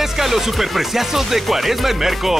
Pesca los superpreciazos de Cuaresma en Merco.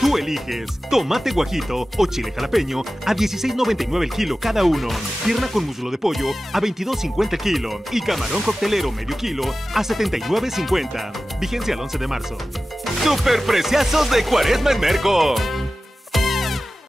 Tú eliges tomate guajito o chile jalapeño a 16.99 el kilo cada uno. Pierna con muslo de pollo a 22.50 el kilo. Y camarón coctelero medio kilo a 79.50. Vigencia al 11 de marzo. Superpreciazos de Cuaresma en Merco.